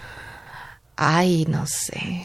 Ay, no sé.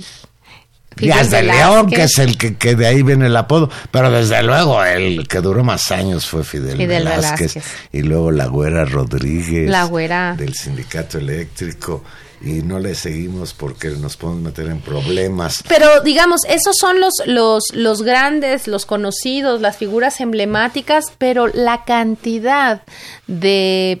Díaz de León, que es el que, que de ahí viene el apodo, pero desde luego el que duró más años fue Fidel, Fidel Velázquez, Velázquez. y luego la güera Rodríguez La güera. del sindicato eléctrico y no le seguimos porque nos podemos meter en problemas. Pero digamos, esos son los, los, los grandes, los conocidos, las figuras emblemáticas, pero la cantidad de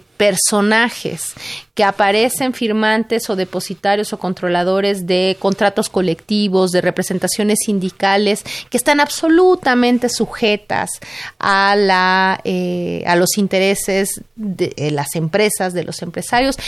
personajes que aparecen firmantes o depositarios o controladores de contratos colectivos, de representaciones sindicales, que están absolutamente sujetas a, la, eh, a los intereses de eh, las empresas, de los empresarios,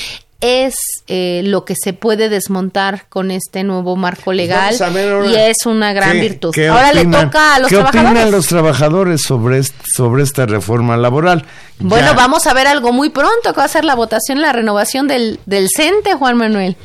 es eh, lo que se puede desmontar con este nuevo marco legal ver ahora y es una gran qué- virtud. qué Ahora le toca a los ¿Qué trabajadores. opinan los trabajadores sobre, est- sobre esta reforma laboral? Bueno, Ya- vamos a ver algo muy pronto, que va a ser la votación, la renovación del, del CENTE, Juan Manuel.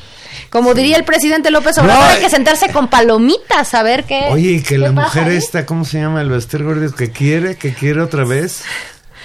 Como diría el presidente López Obrador, No, hay que eh. sentarse con palomitas a ver qué. Oye, y que la mujer ahí. esta, ¿cómo se llama? El Bester Gordillo, que quiere, que quiere otra vez.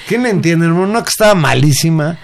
¿Quién le entiende, hermano? No que estaba malísima,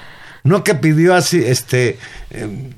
no que pidió así, este, eh,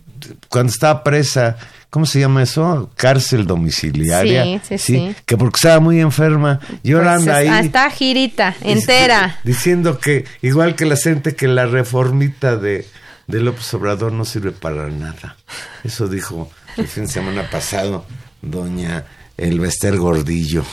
cuando estaba presa, ¿cómo se llama eso? Cárcel domiciliaria. Sí, sí, sí. Que porque estaba muy enferma y ahora Pues anda ahí. ah, está girita, entera. Diciendo que, igual que la gente, que la reformita de, de López Obrador no sirve para nada. Eso dijo el fin de semana pasado doña Elvester Gordillo.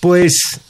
Pues,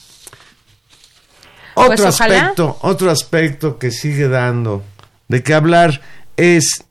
otro Pues, aspecto, otro aspecto que sigue dando de qué hablar es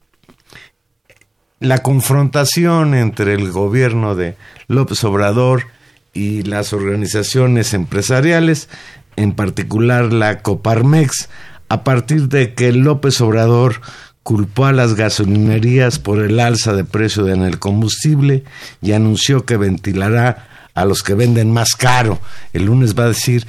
la confrontación entre el gobierno de López Obrador y las organizaciones empresariales, en particular la Coparmex, a partir de que López Obrador culpó a las gasolinerías por el alza de precio en el combustible y anunció que ventilará a los que venden más caro. El lunes va a decir,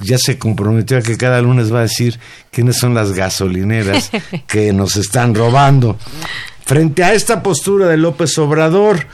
ya se comprometió a que cada lunes va a decir quiénes son las gasolineras que nos están robando. Frente a esta postura de López Obrador,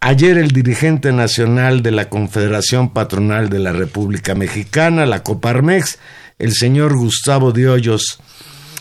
ayer el dirigente nacional de la Confederación Patronal de la República Mexicana, la Coparmex, el señor Gustavo de Hoyos,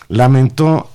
lamentó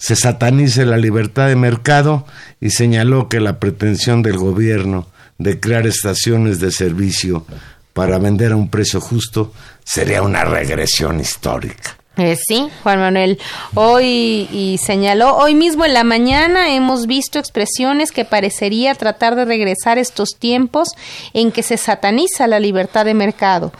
se satanice la libertad de mercado y señaló que la pretensión del gobierno de crear estaciones de servicio para vender a un precio justo sería una regresión histórica. Eh, sí, Juan Manuel. Hoy y señaló, hoy mismo en la mañana hemos visto expresiones que parecería tratar de regresar estos tiempos en que se sataniza la libertad de mercado.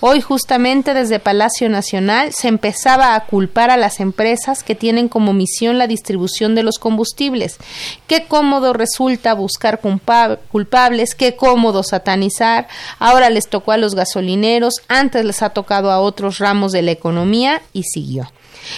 Hoy justamente desde Palacio Nacional se empezaba a culpar a las empresas que tienen como misión la distribución de los combustibles. Qué cómodo resulta buscar culpa- culpables, qué cómodo satanizar. Ahora les tocó a los gasolineros, antes les ha tocado a otros ramos de la economía y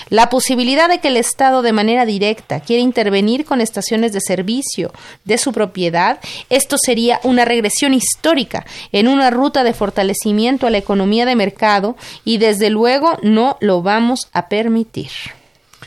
La posibilidad de que el Estado de manera directa quiera intervenir con estaciones de servicio de su propiedad, esto sería una regresión histórica en una ruta de fortalecimiento a la economía de mercado y desde luego no lo vamos a permitir.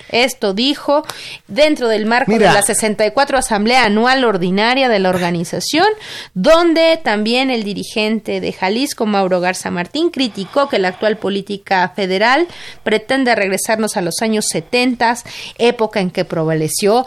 Esto dijo dentro del marco Mira. de la 64 Asamblea Anual Ordinaria de la organización, donde también el dirigente de Jalisco, Mauro Garza Martín, criticó que la actual política federal pretende regresarnos a los años 70, época en que prevaleció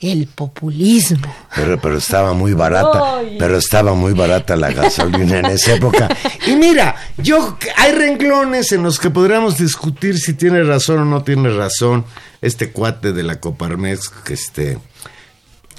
el populismo. Pero, pero estaba muy barata, pero estaba muy barata la gasolina en esa época. Y mira, yo hay renglones en los que podríamos discutir si tiene razón o no tiene razón este cuate de la Coparmex, este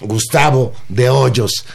Gustavo de Hoyos.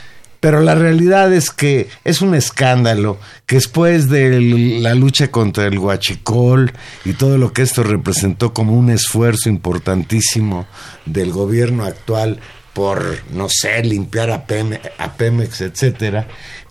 Pero la realidad es que es un escándalo que después de la lucha contra el huachicol y todo lo que esto representó como un esfuerzo importantísimo del gobierno actual por, no sé, limpiar a, Peme- a Pemex, etcétera,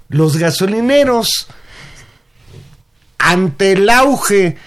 los gasolineros ante el auge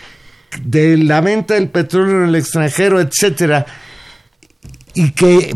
de la venta del petróleo en el extranjero, etcétera, y que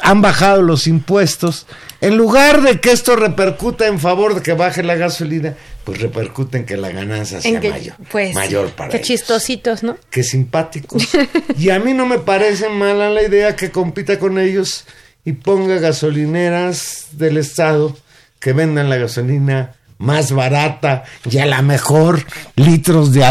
han bajado los impuestos, en lugar de que esto repercuta en favor de que baje la gasolina, pues repercute en que la ganancia sea que- mayor, pues, mayor para qué ellos. chistositos, ¿no? Qué simpáticos. y a mí no me parece mala la idea que compita con ellos y ponga gasolineras del Estado que vendan la gasolina más barata y a la mejor litros de a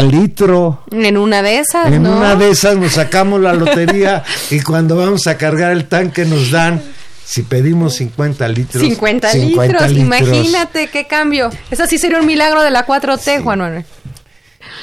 litro. En una de esas, En ¿no? una de esas nos sacamos la lotería y cuando vamos a cargar el tanque nos dan, si pedimos 50 litros. 50, litros, imagínate qué cambio. Eso sí sería un milagro de la 4T, Juan Manuel.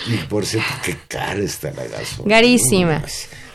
Y por cierto, qué cara está la gasolina. Carísima.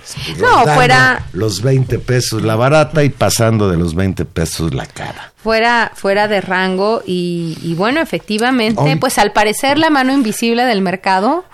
Es- No, fuera- Los 20 pesos la barata y pasando de los 20 pesos la cara. Fuera, fuera de rango y, y bueno, efectivamente, Hoy- pues al parecer la mano invisible del mercado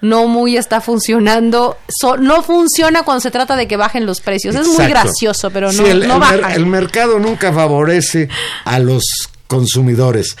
no muy está funcionando, so- no funciona cuando se trata de que bajen los precios. Es muy gracioso, pero Sí, no, el, no el mer- bajan. el mercado nunca favorece a los consumidores.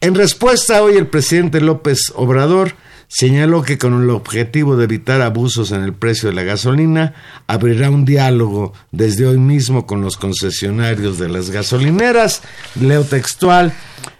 En respuesta, hoy el presidente López Obrador señaló que con el objetivo de evitar abusos en el precio de la gasolina, abrirá un diálogo desde hoy mismo con los concesionarios de las gasolineras. Leo textual,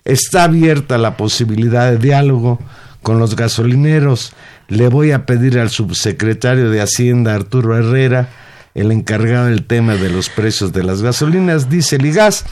está abierta la posibilidad de diálogo con los gasolineros. Le voy a pedir al subsecretario de Hacienda, Arturo Herrera, el encargado del tema de los precios de las gasolinas, dice Ligas,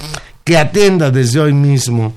que atienda desde hoy mismo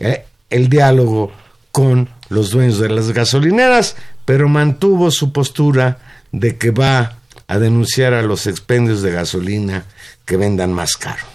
eh, el diálogo con los dueños de las gasolineras, pero mantuvo su postura de que va a denunciar a los expendios de gasolina que vendan más caro.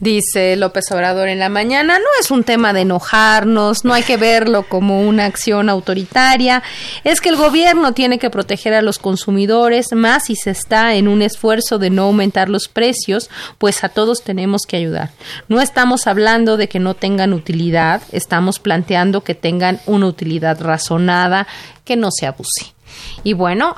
Dice López Obrador en la mañana, no es un tema de enojarnos, no hay que verlo como una acción autoritaria, es que el gobierno tiene que proteger a los consumidores, más si se está en un esfuerzo de no aumentar los precios, pues a todos tenemos que ayudar. No estamos hablando de que no tengan utilidad, estamos planteando que tengan una utilidad razonada, que no se abuse. Y bueno,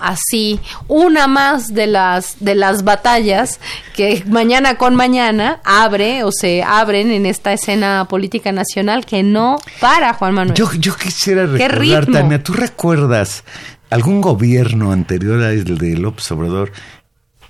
así una más de las de las batallas que mañana con mañana abre o se abren en esta escena política nacional que no para Juan Manuel. Yo, yo quisiera ¿Qué recordar? Tania, ¿tú recuerdas algún gobierno anterior al de López Obrador?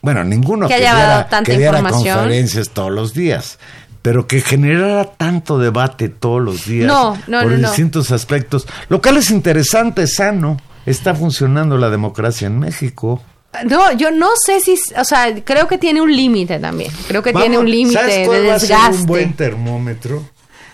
Bueno, ninguno Que que, haya diera, tanta que diera información. conferencias todos los días, pero que generara tanto debate todos los días No, no, por no. distintos aspectos, lo cual es interesante, sano. Está funcionando la democracia en México. No, yo no sé si, o sea, creo que tiene un límite también. Creo que tiene Vamos, un límite ¿sabes de va a ser desgaste. un buen termómetro?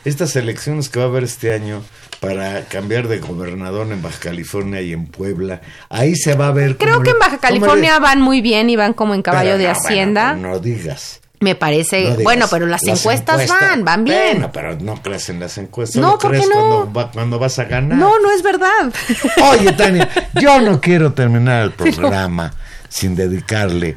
Estas elecciones que va a haber este año para cambiar de gobernador en Baja California y en Puebla, ahí se va a ver. Creo que en Baja California van muy bien y van como en caballo Pero de no, bueno, Hacienda. pero no digas. Me parece, no digas. bueno, pero las, encuestas, encuestas- van, van bien. Bueno, pero no crees en las encuestas. No, solo ¿por qué crees no? Cuando, va- cuando vas a ganar. No, no es verdad. Oye, Tania, yo no quiero terminar el programa sin dedicarle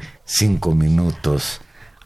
cinco minutos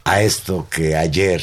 a esto que ayer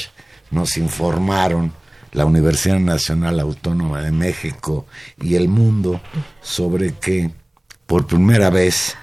nos informaron la Universidad Nacional Autónoma de México y el mundo sobre que por primera vez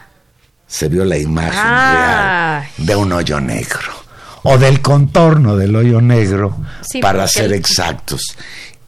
se vio la imagen real de un hoyo negro o del contorno del hoyo negro Sí, para ser el- exactos.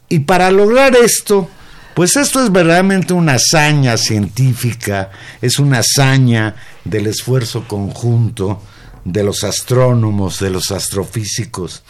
Y para lograr esto, pues esto es verdaderamente una hazaña científica, es una hazaña del esfuerzo conjunto de los astrónomos, de los astrofísicos.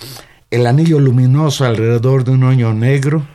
El anillo luminoso alrededor de un hoyo negro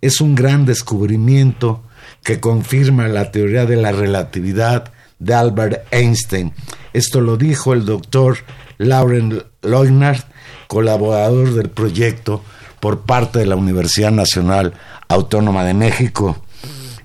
es un gran descubrimiento que confirma la teoría de la relatividad de Albert Einstein. Esto lo dijo el doctor Lauren Leutnant, colaborador del proyecto por parte de la Universidad Nacional Autónoma de México.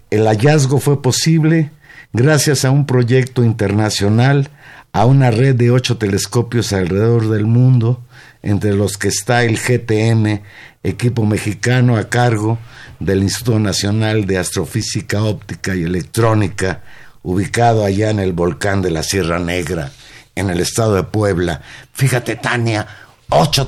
El hallazgo fue posible gracias a un proyecto internacional, a una red de ocho telescopios alrededor del mundo, entre los que está el GTM, equipo mexicano a cargo del Instituto Nacional de Astrofísica Óptica y Electrónica, ubicado allá en el volcán de la Sierra Negra, en el estado de Puebla. Fíjate, Tania, ocho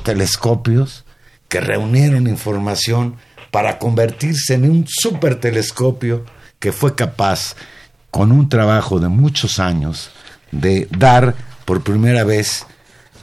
telescopios que reunieron información para convertirse en un supertelescopio que fue capaz, con un trabajo de muchos años, de dar por primera vez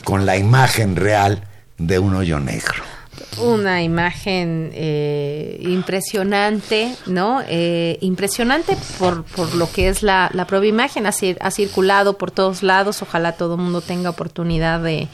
con la imagen real de un hoyo negro. Una imagen eh, impresionante, ¿no? Eh, impresionante por, por lo que es la, la propia imagen. Ha, cir- ha circulado por todos lados. Ojalá todo el mundo tenga oportunidad de,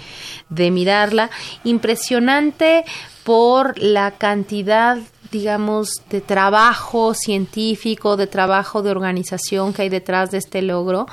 de mirarla. Impresionante por la cantidad digamos, de trabajo científico, de trabajo de organización que hay detrás de este logro.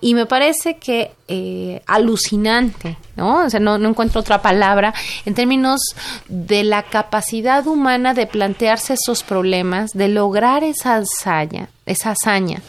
Y me parece que eh, alucinante, ¿no? O sea, no, no encuentro otra palabra en términos de la capacidad humana de plantearse esos problemas, de lograr esa hazaña, esa hazaña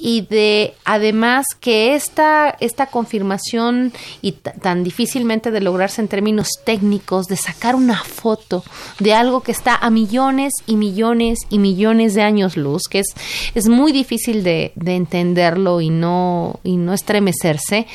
y de además que esta, esta confirmación y tan difícilmente de lograrse en términos técnicos, de sacar una foto de algo que está a millones y millones y millones de años luz, que es, es muy difícil de, de entenderlo y no, y no estremecerse,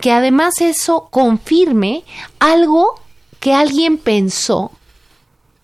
que además eso confirme algo que alguien pensó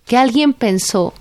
que alguien pensó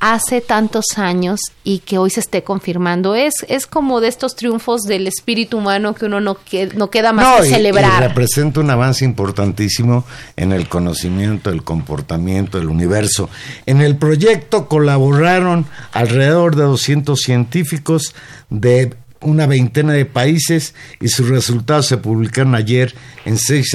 hace tantos años y que hoy se esté confirmando. Es, es como de estos triunfos del espíritu humano que uno no, que, no queda más que y- y celebrar. representa un avance importantísimo en el conocimiento, el comportamiento del universo. En el proyecto colaboraron alrededor de 200 científicos de una veintena de países y sus resultados se publicaron ayer en seis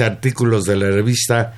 artículos de la revista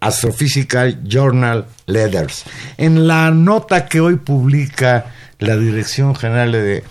Astrophysical Journal Letters. En la nota que hoy publica la Dirección General de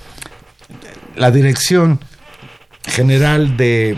la Dirección General de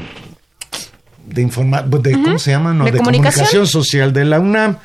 de informa de cómo se llama no ¿De de, comunicación? comunicación social de la UNAM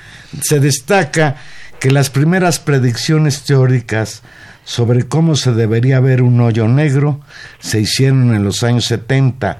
se destaca que las primeras predicciones teóricas sobre cómo se debería ver un hoyo negro se hicieron en los años 70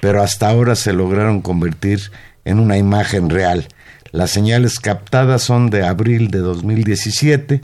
pero hasta ahora se lograron convertir en una imagen real. Las señales captadas son de abril de 2017,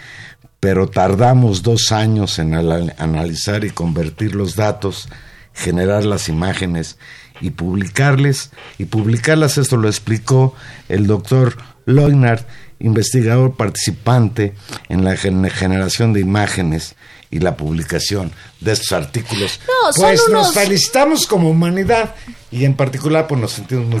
pero tardamos dos años en analizar y convertir los datos, generar las imágenes y publicarles. Y publicarlas, esto lo explicó el doctor Leunard, investigador participante en la gen- generación de imágenes y la publicación de estos artículos. No, pues nos felicitamos como humanidad y en particular pues nos sentimos muy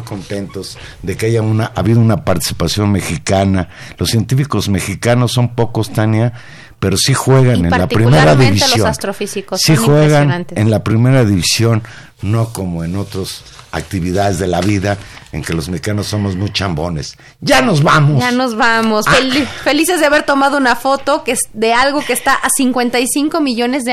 contentos de que haya una ha habido una participación mexicana. Los científicos mexicanos son pocos, Tania, pero sí juegan Y en la primera particularmente los división. astrofísicos, sí juegan en la primera división, no como en otras actividades de la vida en que los mexicanos somos muy chambones. Ya nos vamos. Ya nos vamos. Ah. Fel- felices de haber tomado una foto que es de algo que está a 55 millones de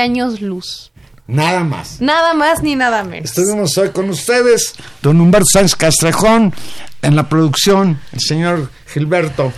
años luz. Nada más. Nada más ni nada menos. Estuvimos hoy con ustedes, don Humberto Sánchez Castrejón, en la producción, el señor Gilberto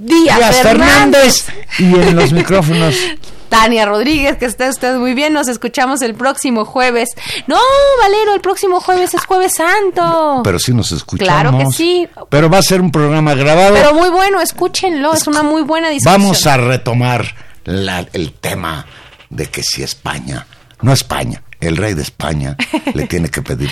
Díaz, Díaz Fernández. Fernández y en los micrófonos. Tania Rodríguez, que esté usted muy bien. Nos escuchamos el próximo jueves. No, Valero, el próximo jueves es Jueves Santo. Pero sí nos escuchamos. Claro que sí. Pero va a ser un programa grabado. Pero muy bueno, escúchenlo. Es una muy buena discusión. Vamos a retomar la- el tema de que si España, no España, el rey de España le tiene que pedir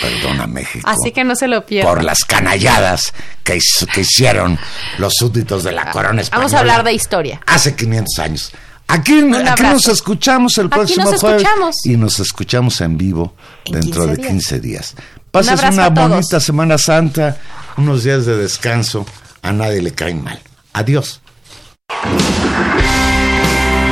perdón a México. Así que no se lo pierdan. por las canalladas que, hizo- que hicieron los súbditos de la corona española. Vamos a hablar de historia. Hace 500 años. Aquí, aquí nos escuchamos el Aquí próximo nos jueves. escuchamos. Y nos escuchamos en vivo En dentro 15 de días. 15 días. Pases una bonita Semana Santa, unos días de descanso. A nadie le caen mal. Adiós.